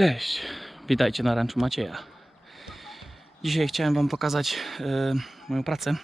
Cześć, witajcie na ranczu Macieja. Dzisiaj chciałem Wam pokazać e, moją pracę.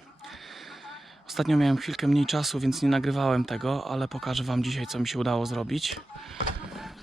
Ostatnio miałem chwilkę mniej czasu, więc nie nagrywałem tego, ale pokażę Wam dzisiaj, co mi się udało zrobić.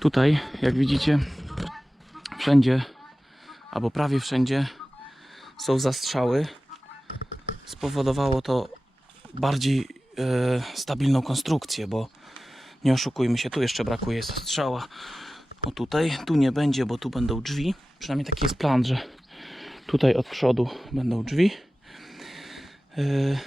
Tutaj, jak widzicie, wszędzie, albo prawie wszędzie są zastrzały. Spowodowało to bardziej e, stabilną konstrukcję, bo nie oszukujmy się, tu jeszcze brakuje strzała. O tutaj, tu nie będzie, bo tu będą drzwi. Przynajmniej taki jest plan, że tutaj od przodu będą drzwi. Yy,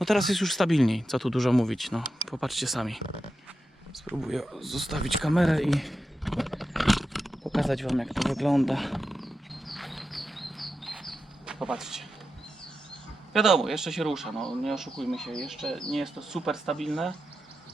No teraz jest już stabilniej, co tu dużo mówić. No, popatrzcie sami. Spróbuję zostawić kamerę i pokazać Wam jak to wygląda. Popatrzcie. Wiadomo, jeszcze się rusza, no nie oszukujmy się, jeszcze nie jest to super stabilne,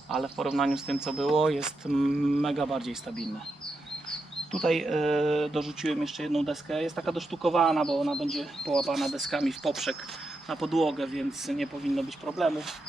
ale w porównaniu z tym co było jest mega bardziej stabilne. Tutaj e, dorzuciłem jeszcze jedną deskę. Jest taka dosztukowana, bo ona będzie połapana deskami w poprzek na podłogę, więc nie powinno być problemów.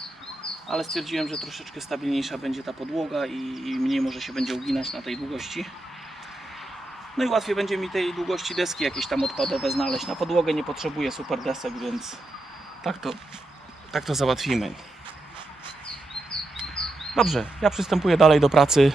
Ale stwierdziłem, że troszeczkę stabilniejsza będzie ta podłoga i, i mniej może się będzie uginać na tej długości. No i łatwiej będzie mi tej długości deski jakieś tam odpadowe znaleźć. Na podłogę nie potrzebuję super desek, więc tak to, tak to załatwimy. Dobrze, ja przystępuję dalej do pracy.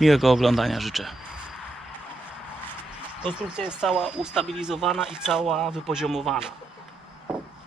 Miłego oglądania życzę. Konstrukcja jest cała ustabilizowana i cała wypoziomowana.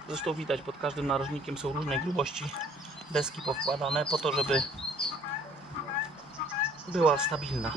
Zresztą widać pod każdym narożnikiem są różnej grubości deski powkładane po to, żeby była stabilna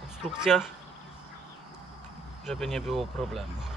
konstrukcja, żeby nie było problemu.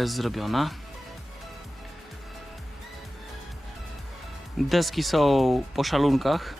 Jest zrobiona. Deski są po szalunkach.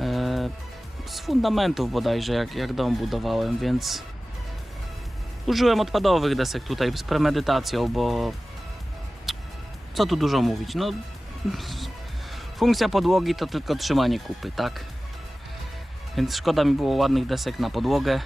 E, z fundamentów bodajże, jak, jak dom budowałem, więc użyłem odpadowych desek tutaj z premedytacją, bo co tu dużo mówić. No, funkcja podłogi to tylko trzymanie kupy, tak? Więc szkoda mi było ładnych desek na podłogę.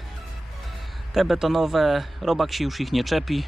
Te betonowe, robak się już ich nie czepi,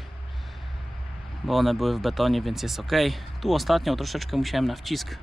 bo one były w betonie, więc jest ok. Tu ostatnio troszeczkę musiałem na wcisk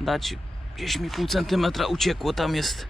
dać. Gdzieś mi pół centymetra uciekło, tam jest,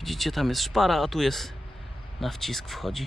widzicie, tam jest szpara, a tu jest na wcisk wchodzi.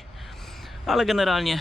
Ale generalnie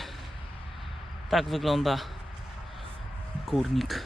tak wygląda kurnik.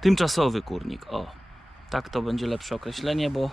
Tymczasowy kurnik. O, tak to będzie lepsze określenie, bo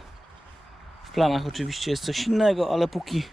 w planach oczywiście jest coś innego, ale póki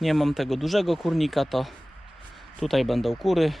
nie mam tego dużego kurnika, to tutaj będą kury,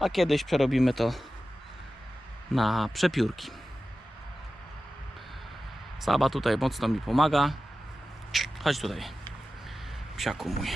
a kiedyś przerobimy to na przepiórki. Saba tutaj mocno mi pomaga. Chodź tutaj, psiaku mój.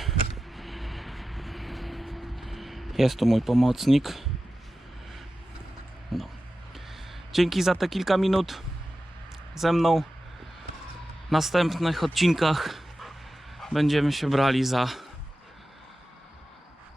Jest tu mój pomocnik. No. Dzięki za te kilka minut ze mną. W następnych odcinkach będziemy się brali za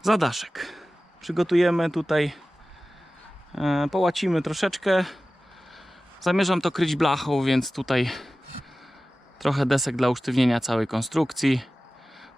za daszek. Przygotujemy tutaj, e, połacimy troszeczkę. Zamierzam to kryć blachą, więc tutaj trochę desek dla usztywnienia całej konstrukcji.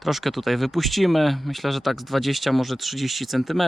Troszkę tutaj wypuścimy. Myślę, że tak z 20, może 30 cm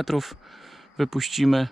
wypuścimy.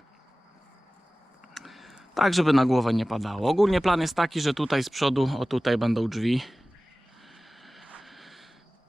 Tak, żeby na głowę nie padało. Ogólnie plan jest taki, że tutaj z przodu, o tutaj będą drzwi.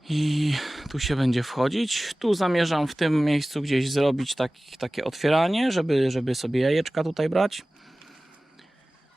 I tu się będzie wchodzić. Tu zamierzam w tym miejscu gdzieś zrobić taki, takie otwieranie, żeby, żeby sobie jajeczka tutaj brać.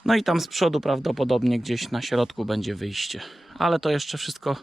No i tam z przodu prawdopodobnie gdzieś na środku będzie wyjście. Ale to jeszcze wszystko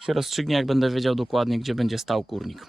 się rozstrzygnie, jak będę wiedział dokładnie, gdzie będzie stał kurnik.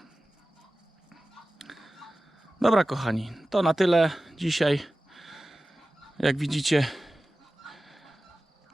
Dobra, kochani, to na tyle dzisiaj. Jak widzicie,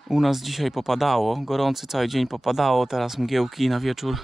u nas dzisiaj popadało. Gorący cały dzień popadało, teraz mgiełki na wieczór,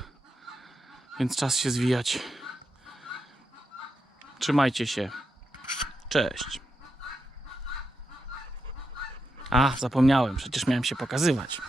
więc czas się zwijać. Trzymajcie się. Cześć. A, zapomniałem, przecież miałem się pokazywać.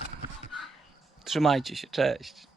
Trzymajcie się, cześć.